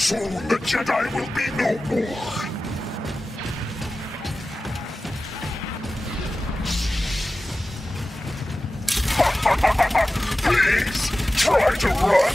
Soon the Jedi will be no more. Please, try to run.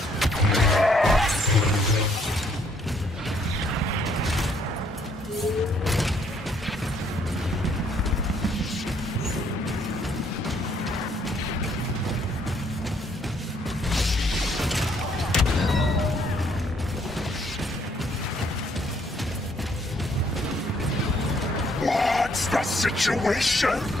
What's the situation?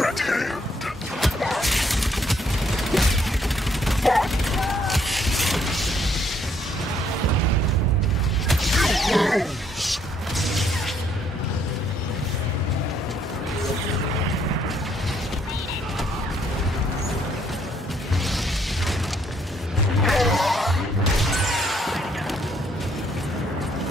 At hand!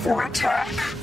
For attack!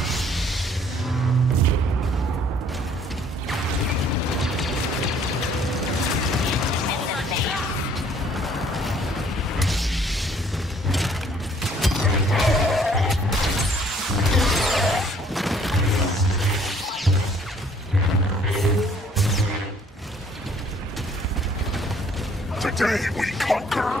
Today we conquer!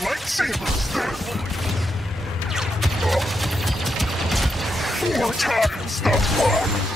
Lightsabers Four times the fun!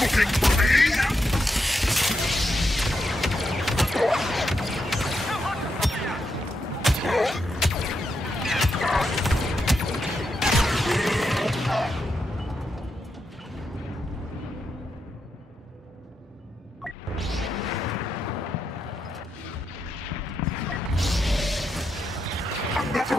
Looking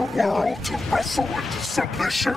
World to wrestle into submission?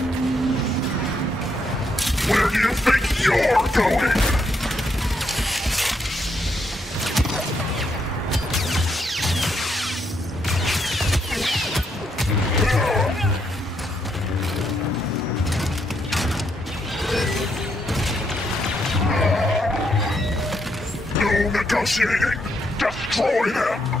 Negotiating. Destroy them.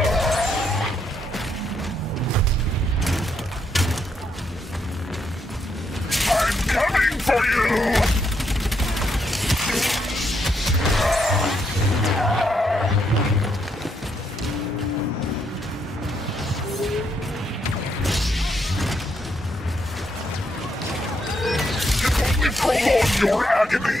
Your agony!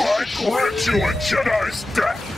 I grant you a Jedi's death!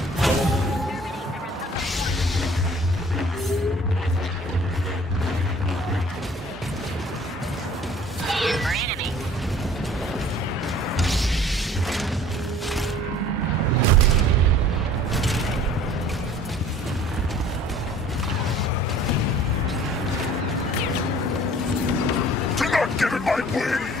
Get in my way!